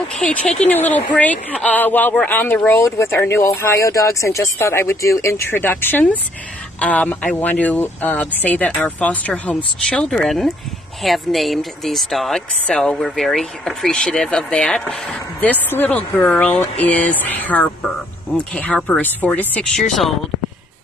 Okay, taking a little break uh, while we're on the road with our new Ohio dogs, and just thought I would do introductions. Um, I want to uh, say that our foster home's children have named these dogs, so we're very appreciative of that. This little girl is Harper. Okay, Harper is four to six years old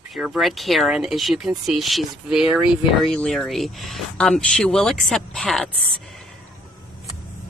purebred Cairn. As you can see, she's very, very leery. Um, she will accept pets,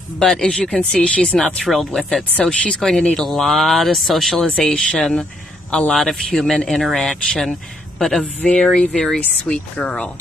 but as you can see, she's not thrilled with it. So she's going to need a lot of socialization, a lot of human interaction, but a very, very sweet girl.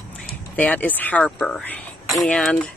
That is Harper. And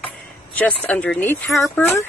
just underneath Harper,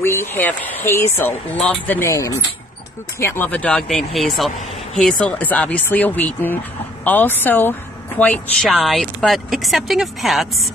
we have Hazel. Love the name. Who can't love a dog named Hazel? Hazel is obviously a Wheaten, also quite shy, but accepting of pets.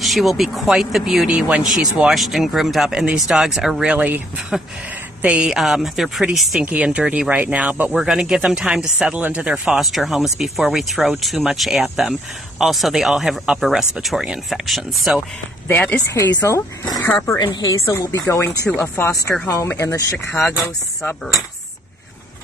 She will be quite the beauty when she's washed and groomed up, and these dogs are really. they um, they're pretty stinky and dirty right now, but we're going to give them time to settle into their foster homes before we throw too much at them. Also, they all have upper respiratory infections. So that is Hazel. Harper and Hazel will be going to a foster home in the Chicago suburbs.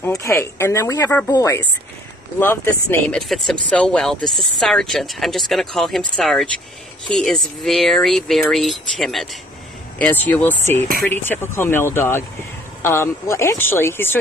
Okay, and then we have our boys. Love this name. It fits him so well. This is Sergeant. I'm just going to call him Sarge. He is very, very timid, as you will see. Pretty typical mill dog. Um, well, actually, he's,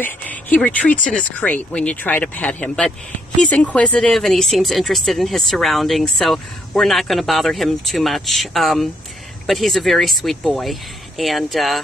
he retreats in his crate when you try to pet him, but he's inquisitive and he seems interested in his surroundings, so we're not going to bother him too much. Um, but he's a very sweet boy, and uh,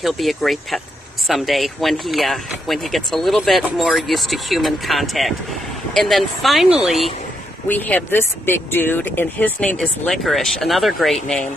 he'll be a great pet someday when he uh, when he gets a little bit more used to human contact. And then finally, we have this big dude, and his name is Licorice, another great name.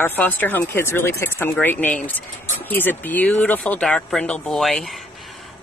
Our foster home kids really pick some great names. He's a beautiful dark brindle boy,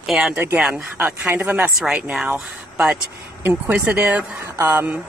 and again, uh, kind of a mess right now, but inquisitive. Um,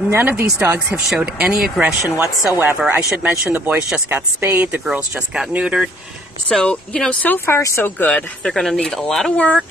None of these dogs have showed any aggression whatsoever. I should mention the boys just got spayed, the girls just got neutered. So, you know, so far so good. They're going to need a lot of work,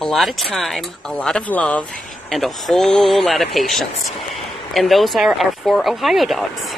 a lot of time, a lot of love, and a whole lot of patience. And those are our four Ohio dogs.